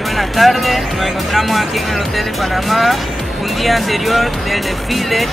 Buenas tardes, nos encontramos aquí en el Hotel de Panamá, un día anterior del desfile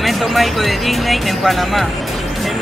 Momento Mágico de Disney en Panamá.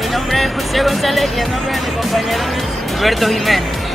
Mi nombre es José González y el nombre de mi compañero es Alberto Jiménez.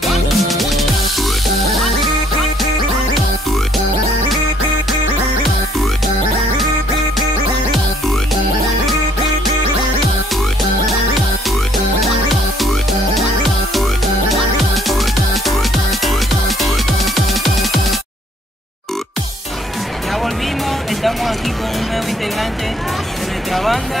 Estamos aquí con un nuevo integrante de nuestra banda.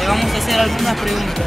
Le vamos a hacer algunas preguntas.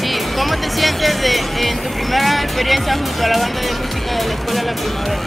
Sí, ¿cómo te sientes de- en tu primera experiencia junto a la banda de música de la Escuela La Primavera?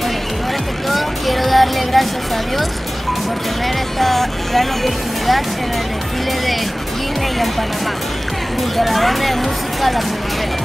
Bueno, primero que todo quiero darle gracias a Dios por tener esta gran oportunidad en el desfile de Disney en Panamá, junto a la banda de música La Primavera.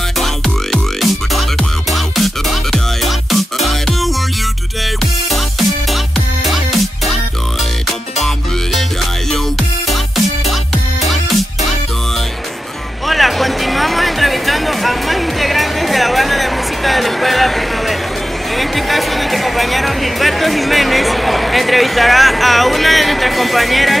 Este caso, nuestro compañero Gilberto Jiménez entrevistará a una de nuestras compañeras,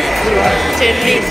Cherlis.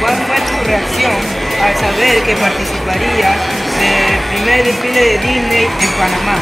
¿Cuál fue tu reacción al saber que participaría del primer desfile de Disney en Panamá?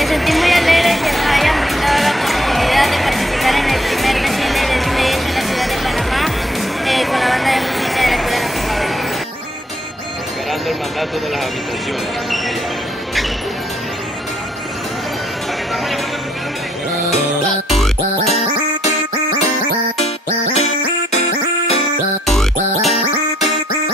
Me sentí muy alegre que nos hayan brindado la oportunidad de participar en el primer desfile de Disney en la ciudad de Panamá eh, con la banda de música de la Escuela La Primavera. esperando el mandato de las habitaciones.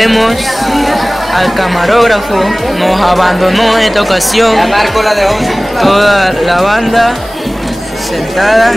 Vemos al camarógrafo, nos abandonó en esta ocasión. Toda la banda sentada.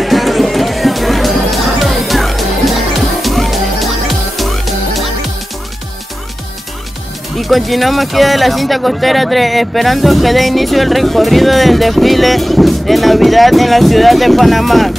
Y continuamos aquí de la cinta costera 3, esperando que dé inicio el recorrido del desfile de Navidad en la ciudad de Panamá.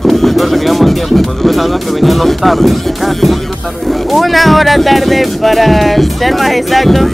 Tiempo, cuando pensábamos que venían los tardes, casi un poquito tarde. Una hora tarde para ser más exacto.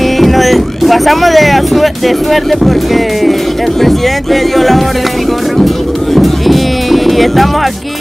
Y nos pasamos de, a su- de suerte porque el presidente dio la orden y estamos aquí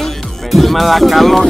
Encima la calor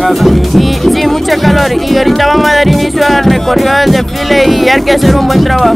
y sí, mucha calor y ahorita vamos a dar inicio al recorrido del desfile y hay que hacer un buen trabajo.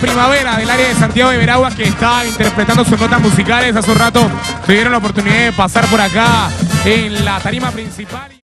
Primavera del área de Santiago de Veragua que está interpretando sus notas musicales. Hace un rato tuvieron la oportunidad de pasar por acá en la tarima principal.